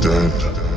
dead.